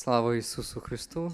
Слава Ісусу Христу!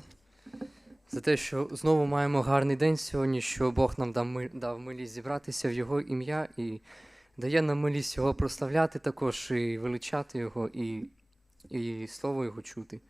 За те, що знову маємо гарний день сьогодні, що Бог нам дав, ми- дав милість зібратися в Його ім'я і дає нам милість Його прославляти також, і величати Його, і, і Слово Його чути.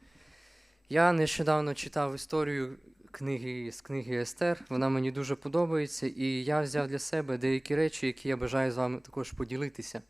Я нещодавно читав історію книги з книги Естер. Вона мені дуже подобається, і я взяв для себе деякі речі, які я бажаю з вами також поділитися.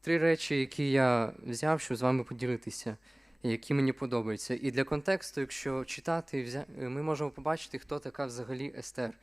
Три речі, які я взяв, щоб з вами поділитися які мені подобаються. І для контексту, якщо читати, ми можемо побачити, хто така взагалі Естер.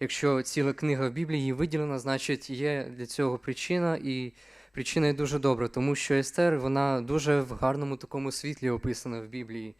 Якщо ціла книга в Біблії виділена, значить є для цього причина, і причина є дуже добра, тому що Естер вона дуже в гарному такому світлі описана в Біблії.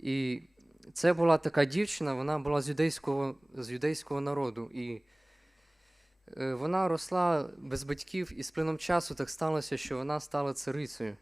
І це була така дівчина, вона була з юдейського, з юдейського народу. І е, вона росла без батьків, і з плином часу так сталося, що вона стала царицею.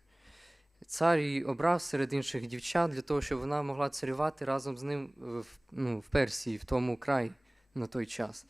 Цар її обрав серед інших дівчат для того, щоб вона могла царювати разом з ним в, ну, в Персії, в тому краї на той час.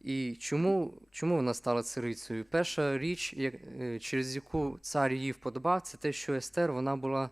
І чому, чому вона стала царицею? Перша річ, як- е, через яку цар її вподобав, це те, що Естер вона була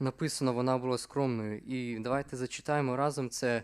написана, вона була скромною. І давайте зачитаємо разом це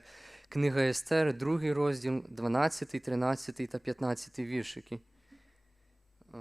книга Естер, другий розділ, 12, 13 та 15 віршики. Е,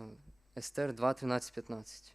Естер 2, 13, 15.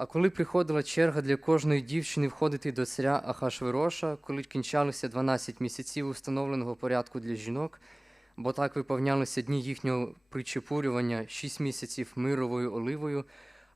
А коли приходила черга для кожної дівчини входити до царя Ахашвероша, коли кінчалися 12 місяців установленого порядку для жінок, бо так виповнялися дні їхнього причепурювання 6 місяців мировою оливою,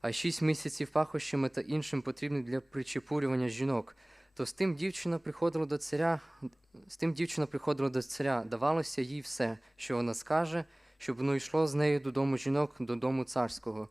а 6 місяців пахощами та іншим потрібним для причепурювання жінок, то з тим дівчина приходила до царя, з тим дівчина приходила до царя, давалося їй все, що вона скаже, щоб воно йшло з нею додому жінок, додому царського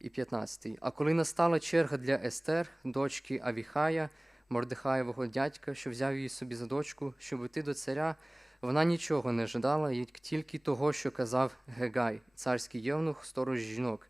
і 15. А коли настала черга для Естер, дочки Авіхая, Мордехаєвого дядька, що взяв її собі за дочку, щоб іти до царя, вона нічого не жадала, як тільки того, що казав Гегай, царський євнух, сторож жінок.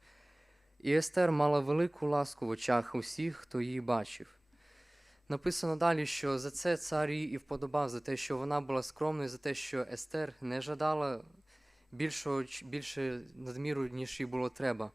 І Естер мала велику ласку в очах усіх, хто її бачив. Написано далі, що за це цар її і вподобав, за те, що вона була скромною, за те, що Естер не жадала більшого, більше надміру, ніж їй було треба.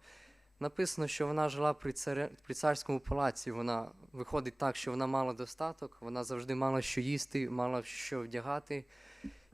Написано, що вона жила при, царе, при царському палаці. Вона виходить так, що вона мала достаток, вона завжди мала що їсти, мала що вдягати,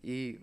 і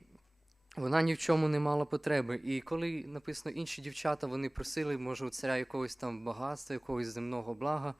вона ні в чому не мала потреби. І коли написано інші дівчата, вони просили, може, у царя якогось там багатства, якогось земного блага,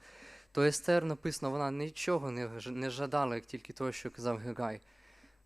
то Естер написано, вона нічого не, не жадала, як тільки того, що казав Гегай.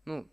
Ну,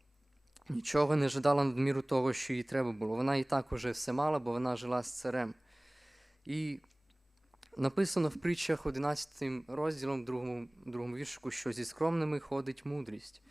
нічого не жадала надміру того, що їй треба було. Вона і так уже все мала, бо вона жила з царем. І написано в притчах 11 розділом, другому, другому віршику, що зі скромними ходить мудрість.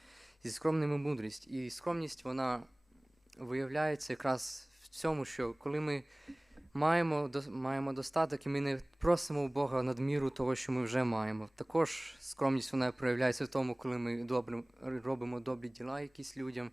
Зі скромними мудрість. І скромність вона виявляється якраз в цьому, що коли ми маємо, маємо достаток і ми не просимо у Бога надміру того, що ми вже маємо. Також скромність вона проявляється в тому, коли ми добре, робимо добрі діла якісь людям.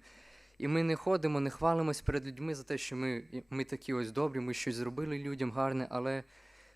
І ми не ходимо, не хвалимось перед людьми за те, що ми, ми такі ось добрі, ми щось зробили людям гарне, але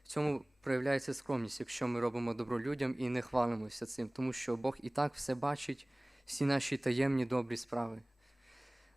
в цьому проявляється скромність, якщо ми робимо добро людям і не хвалимося цим, тому що Бог і так все бачить, всі наші таємні добрі справи.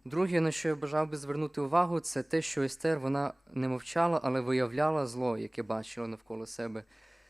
Друге, на що я бажав би звернути увагу, це те, що Естер вона не мовчала, але виявляла зло, яке бачила навколо себе.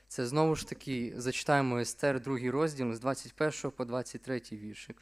Це знову ж таки зачитаємо Естер, другий розділ з 21 по 23 віршик.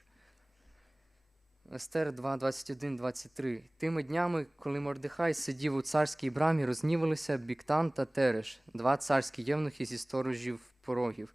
Естер 2, 21, 23. Тими днями, коли Мордехай сидів у царській брамі, рознівалися Біктан та Тереш, два царські євнухи зі сторожів порогів,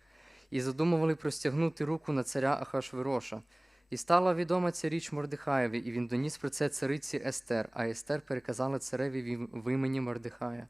і задумували простягнути руку на царя Ахашвироша. І стала відома ця річ Мордехаєві, і він доніс про це цариці Естер, а Естер переказала цареві в імені Мордехая.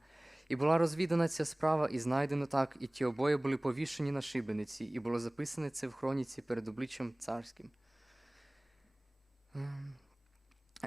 І була розвідана ця справа, і знайдено так, і ті обоє були повішені на шибениці, і було записане це в хроніці перед обличчям царським.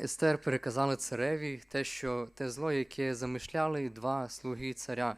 Естер переказала цареві те, що те зло, яке замишляли два слуги царя.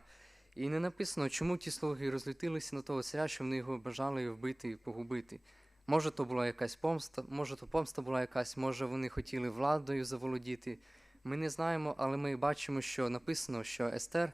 І не написано, чому ті слуги розлютилися на того царя, що вони його бажали вбити і погубити. Може, то була якась помста, може, то помста була якась, може, вони хотіли владою заволодіти. Ми не знаємо, але ми бачимо, що написано, що Естер,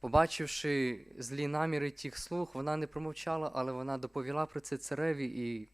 побачивши злі наміри тих слуг, вона не промовчала, але вона доповіла про це цареві, і,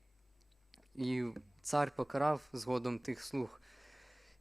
і цар покарав згодом тих слуг.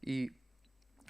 І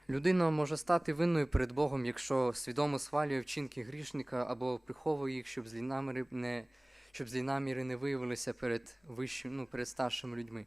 людина може стати винною перед Богом, якщо свідомо схвалює вчинки грішника або приховує їх, щоб злі наміри не щоб злі наміри не виявилися перед вищим, ну, перед старшими людьми.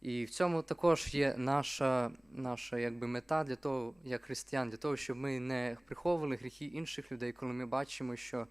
І в цьому також є наша, наша якби, мета для того, як християн, для того, щоб ми не приховували гріхи інших людей, коли ми бачимо, що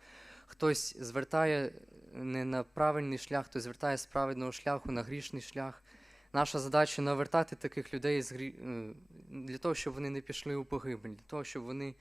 хтось звертає не на правильний шлях, хтось звертає з праведного шляху на грішний шлях. Наша задача навертати таких людей е, для того, щоб вони не пішли у погибель, для того, щоб вони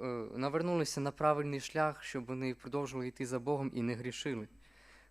е, навернулися на правильний шлях, щоб вони продовжували йти за Богом і не грішили.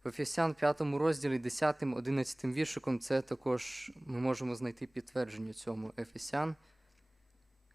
В Ефесян 5 розділі 10, 11 віршиком це також ми можемо знайти підтвердження цьому. Ефесян,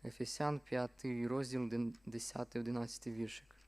Ефесян 5 розділ 10, 11 віршик.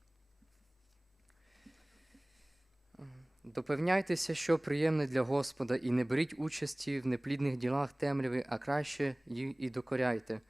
Допевняйтеся, що приємне для Господа, і не беріть участі в неплідних ділах темряви, а краще їх і докоряйте.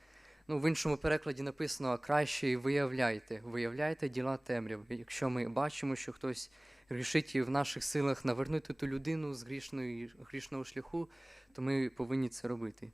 Ну, в іншому перекладі написано, а краще і виявляйте. Виявляйте діла темряви. Якщо ми бачимо, що хтось грішить і в наших силах навернути ту людину з грішної, грішного шляху, то ми повинні це робити.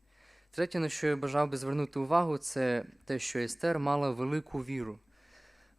Третє, на що я бажав би звернути увагу, це те, що Естер мала велику віру.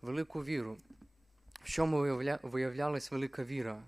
Велику віру. В чому виявля... виявлялась велика віра?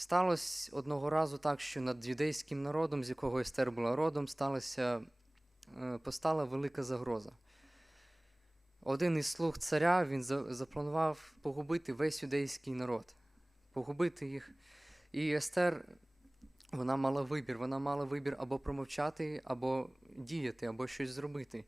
Сталося одного разу так, що над юдейським народом, з якого Естер була родом, сталося, е, постала велика загроза. Один із слуг царя він запланував погубити весь юдейський народ, погубити їх. І Естер, вона мала вибір. Вона мала вибір або промовчати, або діяти, або щось зробити.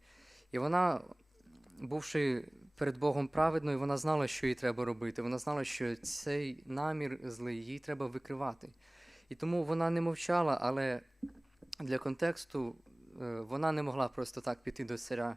І вона, бувши перед Богом праведною, вона знала, що їй треба робити. Вона знала, що цей намір злий їй треба викривати. І тому вона не мовчала, але для контексту е, вона не могла просто так піти до царя.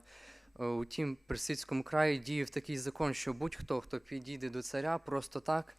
Утім, У тім персидському краї діяв такий закон, що будь-хто, хто підійде до царя просто так,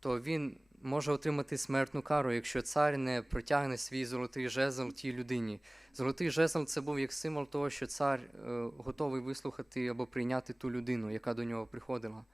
то він може отримати смертну кару, якщо цар не протягне свій золотий жезл тій людині. Золотий жезл це був як символ того, що цар е, готовий вислухати або прийняти ту людину, яка до нього приходила.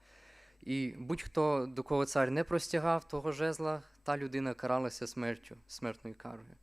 І будь-хто, до кого цар не простягав того жезла, та людина каралася смертю, смертною карою.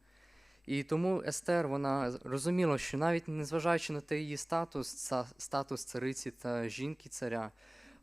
І тому Естер вона розуміла, що навіть незважаючи на той її статус, статус цариці та жінки царя,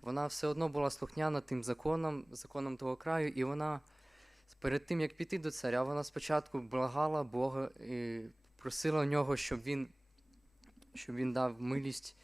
вона все одно була слухняна тим законам, законам того краю, і вона перед тим, як піти до царя, вона спочатку благала Бога і просила нього, щоб він, щоб він дав милість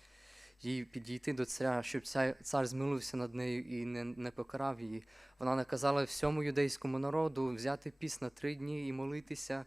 їй підійти до царя, щоб цар змилився над нею і не, не покарав її. Вона наказала всьому юдейському народу взяти піс на три дні і молитися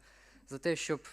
за те, щоб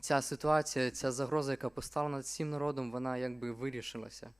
ця ситуація, ця загроза, яка постала над всім народом, вона якби вирішилася.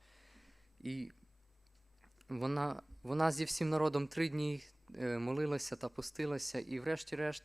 І вона, вона зі всім народом три дні е, молилася та постилася, і врешті-решт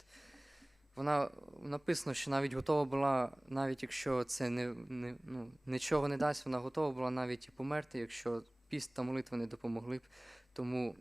вона написано, що навіть готова була, навіть якщо це не, не, ну, нічого не дасть, вона готова була навіть і померти, якщо піст та молитва не допомогли б. Тому,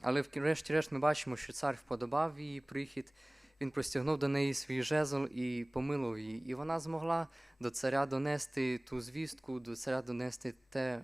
але врешті-решт ми бачимо, що цар вподобав її прихід, він простягнув до неї свій жезл і помилував її. І вона змогла до царя донести ту звістку, до царя донести те,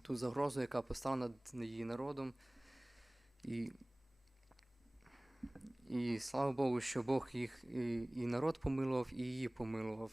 ту загрозу, яка постала над її народом. І, і слава Богу, що Бог їх і, і народ помилував, і її помилував.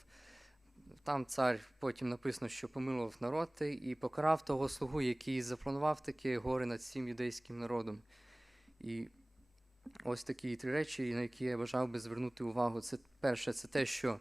Там цар потім написано, що помилував народ і покарав того слугу, який запланував таке горе над всім юдейським народом. І ось такі три речі, на які я бажав би звернути увагу. Це перше, це те, що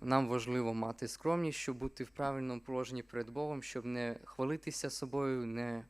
нам важливо мати скромність, щоб бути в правильному положенні перед Богом, щоб не хвалитися собою, не,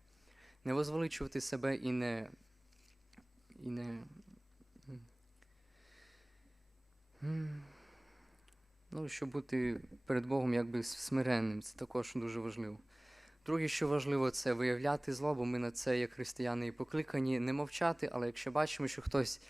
не возвеличувати себе і не. І не ну, щоб бути перед Богом якби смиренним, це також дуже важливо. Друге, що важливо, це виявляти зло, бо ми на це, як християни, і покликані не мовчати, але якщо бачимо, що хтось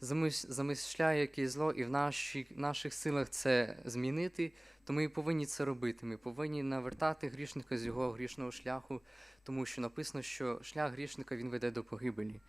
замишляє якесь зло, і в наші, наших силах це змінити, то ми повинні це робити. Ми повинні навертати грішника з його грішного шляху, тому що написано, що шлях грішника він веде до погибелі.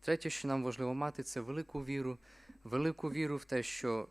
Третє, що нам важливо мати, це велику віру, велику віру в те, що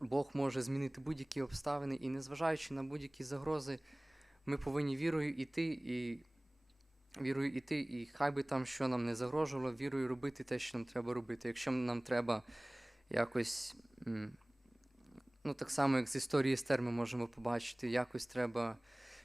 Бог може змінити будь-які обставини, і незважаючи на будь-які загрози, ми повинні вірою іти і вірою іти, і хай би там що нам не загрожувало, вірою робити те, що нам треба робити. Якщо нам треба якось, ну так само, як з історії Естер ми можемо побачити, якось треба,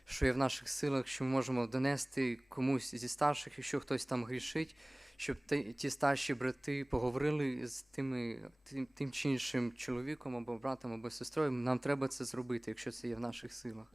що є в наших силах, що ми можемо донести комусь зі старших, якщо хтось там грішить, щоб ті, старші брати поговорили з тими, тим, тим чи іншим чоловіком або братом, або сестрою. Нам треба це зробити, якщо це є в наших силах.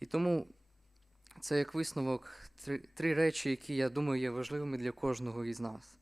І тому це як висновок три, три речі, які, я думаю, є важливими для кожного із нас.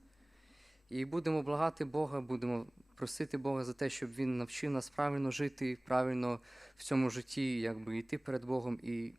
І будемо благати Бога, будемо просити Бога за те, щоб Він навчив нас правильно жити, правильно в цьому житті, якби йти перед Богом. І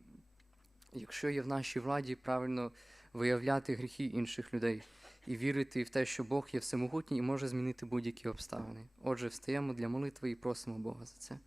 якщо є в нашій владі, правильно виявляти гріхи інших людей і вірити в те, що Бог є всемогутній і може змінити будь-які обставини. Отже, встаємо для молитви і просимо Бога за це.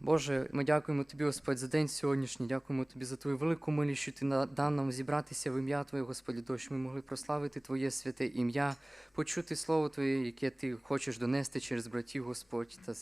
Боже, ми дякуємо Тобі, Господь, за день сьогоднішній. Дякуємо Тобі за Твою велику милість, що Ти на- дав нам зібратися в ім'я Твоє, Господи, то, що ми могли прославити Твоє святе ім'я, почути Слово Твоє, яке Ти хочеш донести через братів, Господь та,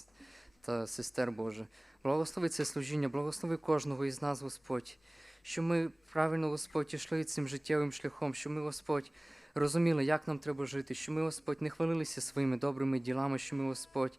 та сестер Боже. Благослови це служіння, благослови кожного із нас, Господь, що ми правильно, Господь, йшли цим життєвим шляхом, що ми, Господь, розуміли, як нам треба жити, що ми, Господь, не хвалилися своїми добрими ділами, що ми, Господь,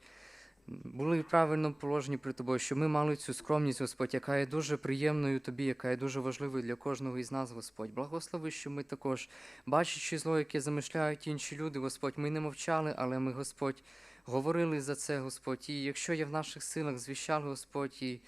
були правильно положені при тобою, що ми мали цю скромність, Господь, яка є дуже приємною тобі, яка є дуже важливою для кожного із нас, Господь. Благослови, що ми також, бачачи зло, яке замишляють інші люди, Господь, ми не мовчали, але ми, Господь, говорили за це, Господь. І якщо є в наших силах, звіщали, Господь, і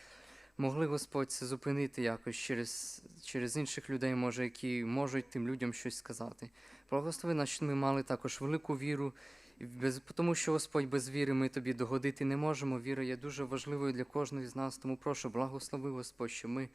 могли, Господь, це зупинити якось через, через інших людей, може, які можуть тим людям щось сказати. Благослови нас, що ми мали також велику віру. Без, тому що, Господь, без віри ми тобі догодити не можемо. Віра є дуже важливою для кожного з нас. Тому прошу, благослови, Господь, що ми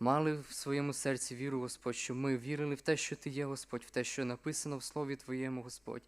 мали в своєму серці віру, Господь, що ми вірили в те, що Ти є, Господь, в те, що написано в Слові Твоєму, Господь.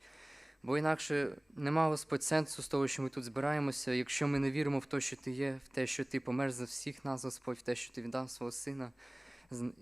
Бо інакше нема, Господь, сенсу з того, що ми тут збираємося, якщо ми не віримо в те, що Ти є, в те, що Ти помер за всіх нас, Господь, в те, що Ти віддав свого Сина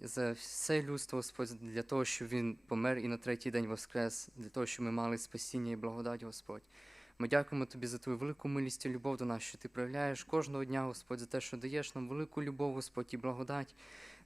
за все людство, Господь, для того, щоб Він помер і на третій день воскрес, для того, щоб ми мали спасіння і благодать, Господь. Ми дякуємо Тобі за Твою велику милість і любов до нас, що Ти проявляєш кожного дня, Господь, за те, що даєш нам велику любов, Господь, і благодать.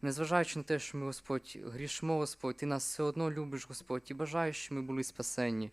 Незважаючи на те, що ми, Господь, грішмо, Господь, Ти нас все одно любиш, Господь, і бажаєш, щоб ми були спасенні.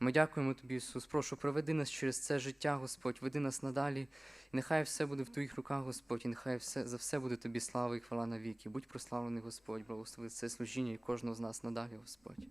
Ми дякуємо Тобі, Ісус. Прошу, проведи нас через це життя, Господь, веди нас надалі. І нехай все буде в Твоїх руках, Господь, і нехай все, за все буде Тобі слава і хвала навіки. Будь прославлений, Господь, благослови це служіння і кожного з нас надалі, Господь.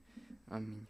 Амінь.